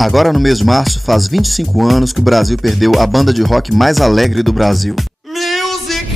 Agora no mês de março faz 25 anos que o Brasil perdeu a banda de rock mais alegre do Brasil. Music,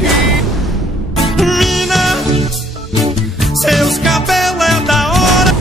mina, seus cabelos é da hora.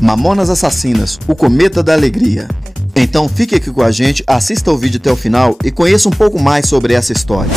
Mamonas Assassinas, o cometa da alegria. Então fique aqui com a gente, assista o vídeo até o final e conheça um pouco mais sobre essa história.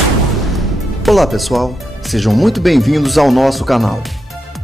Olá pessoal, sejam muito bem-vindos ao nosso canal.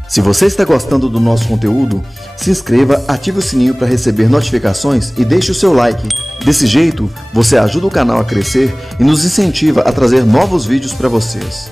Se você está gostando do nosso conteúdo, se inscreva, ative o sininho para receber notificações e deixe o seu like. Desse jeito, você ajuda o canal a crescer e nos incentiva a trazer novos vídeos para vocês.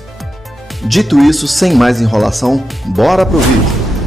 Dito isso, sem mais enrolação, bora pro vídeo!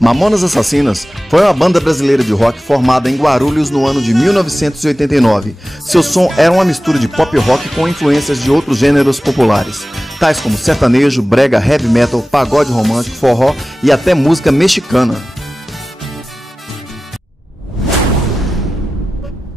Mamonas Assassinas foi uma banda brasileira de rock formada em Guarulhos no ano de 1989. Seu som era uma mistura de pop rock com influências de outros gêneros populares, tais como sertanejo, brega, heavy metal, pagode romântico, forró e até música mexicana.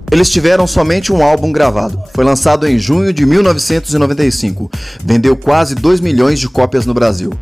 Eles tiveram somente um álbum gravado. Foi lançado em junho de 1995. Vendeu quase 2 milhões de cópias no Brasil.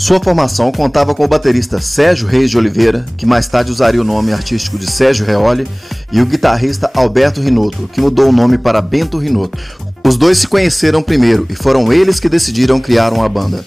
Sua formação contava com o baterista Sérgio Reis de Oliveira, que mais tarde usaria o nome artístico de Sérgio Reoli, e o guitarrista Alberto Rinotto, que mudou o nome para Bento Rinotto. Os dois se conheceram primeiro e foram eles que decidiram criar uma banda.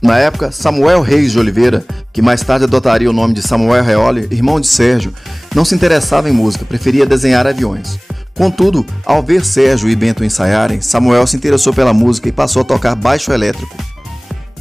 Na época, Samuel Reis de Oliveira, que mais tarde adotaria o nome de Samuel Reoli, irmão de Sérgio, não se interessava em música, preferia desenhar aviões. Contudo, ao ver Sérgio e Bento ensaiarem, Samuel se interessou pela música e passou a tocar baixo elétrico.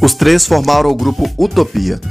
Os três formaram o grupo Utopia.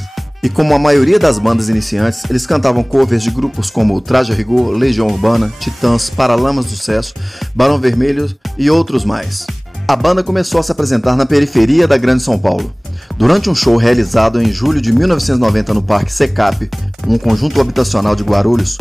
E como a maioria das bandas iniciantes, eles cantavam covers de grupos como Traje a Rigor, Legião Urbana, Titãs, Paralamas do Sucesso, Barão Vermelho e outros mais. A banda começou a se apresentar na periferia da Grande São Paulo. Durante um show realizado em julho de 1990 no Parque Secap, um conjunto habitacional de Guarulhos,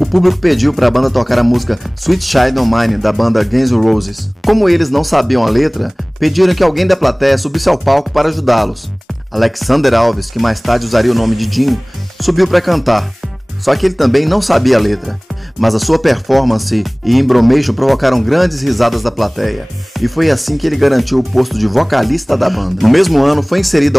o público pediu para a banda tocar a música Sweet Child Mine da banda Guns N' Roses. Como eles não sabiam a letra, pediram que alguém da plateia subisse ao palco para ajudá-los. Alexander Alves, que mais tarde usaria o nome de Dinho, subiu para cantar. Só que ele também não sabia a letra mas a sua performance e embromation provocaram grandes risadas da plateia, e foi assim que ele garantiu o posto de vocalista da banda. No mesmo ano, foi inserido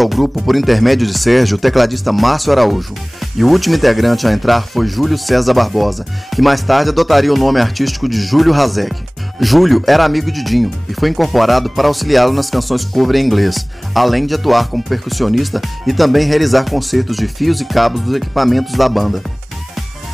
ao grupo, por intermédio de Sérgio, o tecladista Márcio Araújo, e o último integrante a entrar foi Júlio César Barbosa, que mais tarde adotaria o nome artístico de Júlio Razek. Júlio era amigo de Dinho e foi incorporado para auxiliá-lo nas canções cover em inglês, além de atuar como percussionista e também realizar concertos de fios e cabos dos equipamentos da banda.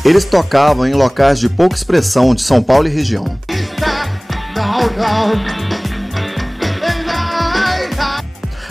Eles tocavam em locais de pouca expressão de São Paulo e região.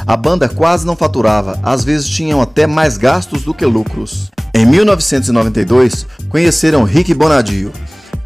A banda quase não faturava, às vezes tinham até mais gastos do que lucros. Em 1992, conheceram Rick Bonadio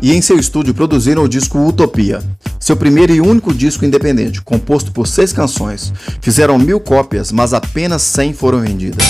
e em seu estúdio produziram o disco Utopia, seu primeiro e único disco independente, composto por seis canções. Fizeram mil cópias, mas apenas 100 foram vendidas.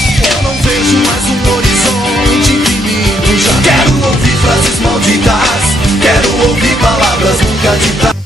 Quero ouvir frases malditas, quero ouvir palavras nunca ditas.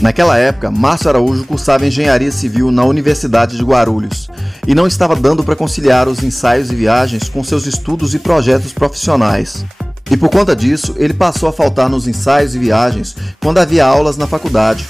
Naquela época, Márcio Araújo cursava engenharia civil na Universidade de Guarulhos e não estava dando para conciliar os ensaios e viagens com seus estudos e projetos profissionais. E por conta disso, ele passou a faltar nos ensaios e viagens quando havia aulas na faculdade.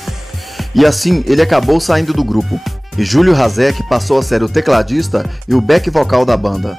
E assim, ele acabou saindo do grupo. E Júlio Razek passou a ser o tecladista e o back vocal da banda.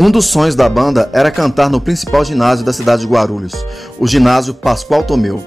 Um dos sonhos da banda era cantar no principal ginásio da cidade de Guarulhos, o ginásio Pascoal Tomeu.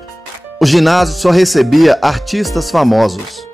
O ginásio só recebia artistas famosos.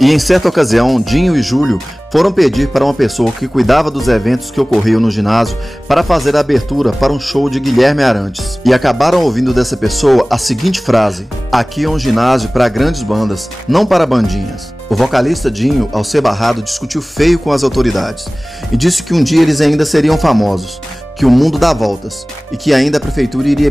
E em certa ocasião, Dinho e Júlio foram pedir para uma pessoa que cuidava dos eventos que ocorriam no ginásio para fazer a abertura para um show de Guilherme Arantes. E acabaram ouvindo dessa pessoa a seguinte frase: Aqui é um ginásio para grandes bandas, não para bandinhas. O vocalista Dinho, ao ser barrado, discutiu feio com as autoridades e disse que um dia eles ainda seriam famosos, que o mundo dá voltas e que ainda a prefeitura iria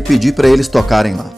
pedir para eles tocarem lá.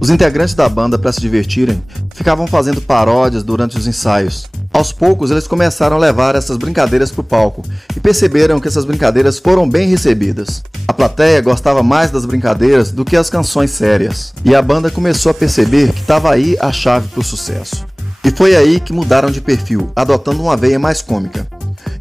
Os integrantes da banda, para se divertirem, ficavam fazendo paródias durante os ensaios. Aos poucos, eles começaram a levar essas brincadeiras para o palco e perceberam que essas brincadeiras foram bem recebidas. A plateia gostava mais das brincadeiras do que as canções sérias, e a banda começou a perceber que estava aí a chave para o sucesso. E foi aí que mudaram de perfil, adotando uma veia mais cômica.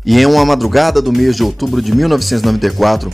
E em uma madrugada do mês de outubro de 1994,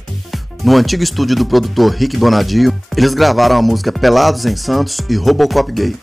no antigo estúdio do produtor Rick Bonadio, eles gravaram a música Pelados em Santos e Robocop Gay.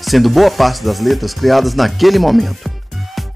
sendo boa parte das letras criadas naquele momento.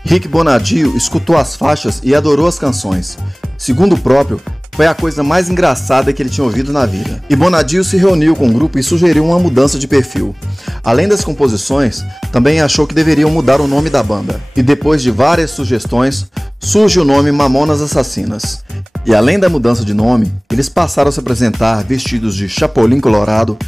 Rick Bonadio escutou as faixas e adorou as canções. Segundo o próprio, foi a coisa mais engraçada que ele tinha ouvido na vida. E Bonadio se reuniu com o grupo e sugeriu uma mudança de perfil. Além das composições, também achou que deveriam mudar o nome da banda. E depois de várias sugestões, surge o nome Mamonas Assassinas. E além da mudança de nome, eles passaram a se apresentar vestidos de chapolim colorado,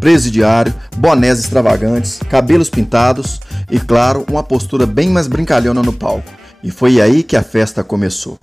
presidiário, bonés extravagantes, cabelos pintados e, claro, uma postura bem mais brincalhona no palco. E foi aí que a festa começou.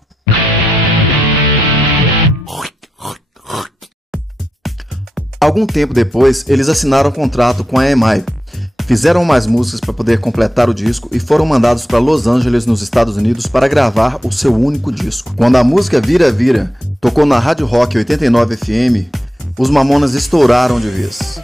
Algum tempo depois, eles assinaram um contrato com a EMI. Fizeram mais músicas para poder completar o disco e foram mandados para Los Angeles, nos Estados Unidos, para gravar o seu único disco. Quando a música Vira Vira tocou na Rádio Rock 89 FM, os Mamonas estouraram de vez.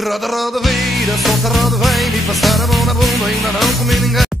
Roda, roda, vira, solta, roda, vem, me passar a mão na bunda, ainda não comi ninguém.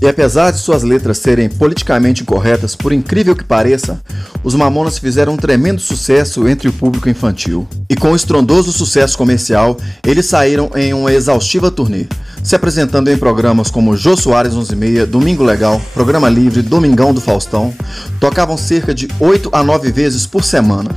E apesar de suas letras serem politicamente incorretas, por incrível que pareça, os Mamonas fizeram um tremendo sucesso entre o público infantil. E com o estrondoso sucesso comercial, eles saíram em uma exaustiva turnê, se apresentando em programas como Jô Soares 11:30, Domingo Legal, Programa Livre, Domingão do Faustão. Tocavam cerca de 8 a 9 vezes por semana.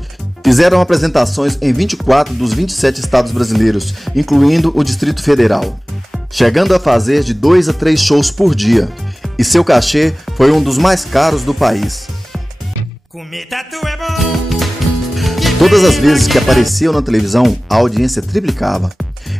Fizeram apresentações em 24 dos 27 estados brasileiros, incluindo o Distrito Federal chegando a fazer de dois a três shows por dia, e seu cachê foi um dos mais caros do país. Todas as vezes que apareciam na televisão, a audiência triplicava.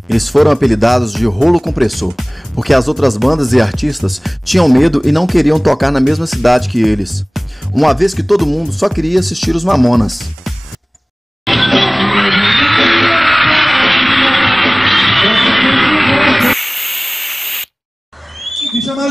Eles foram apelidados de rolo compressor, porque as outras bandas e artistas tinham medo e não queriam tocar na mesma cidade que eles, uma vez que todo mundo só queria assistir os Mamonas.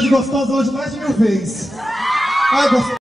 De gostosa hoje mais de mil vezes. Ai, gostosa.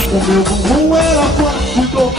O meu bumbum era quântico,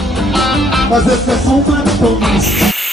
mas esse é só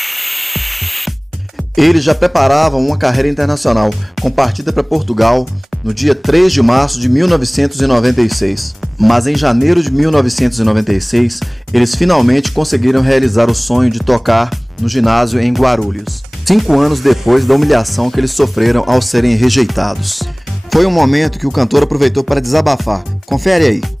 Eles já preparavam uma carreira internacional, com partida para Portugal no dia 3 de março de 1996. Mas em janeiro de 1996, eles finalmente conseguiram realizar o sonho de tocar no ginásio em Guarulhos, cinco anos depois da humilhação que eles sofreram ao serem rejeitados. Foi um momento que o cantor aproveitou para desabafar. Confere aí.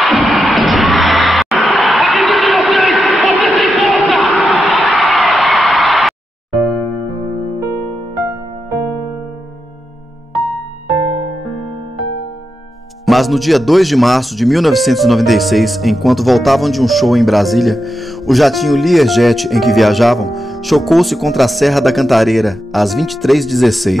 Mas no dia 2 de março de 1996, enquanto voltavam de um show em Brasília, o jatinho Learjet em que viajavam chocou-se contra a Serra da Cantareira às 23h16,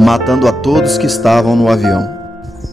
matando a todos que estavam no avião.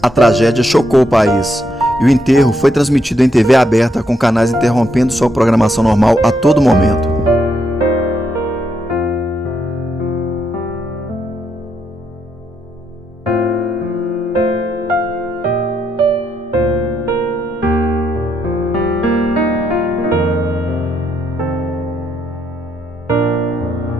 A tragédia chocou o país e o enterro foi transmitido em TV aberta com canais interrompendo sua programação normal a todo momento.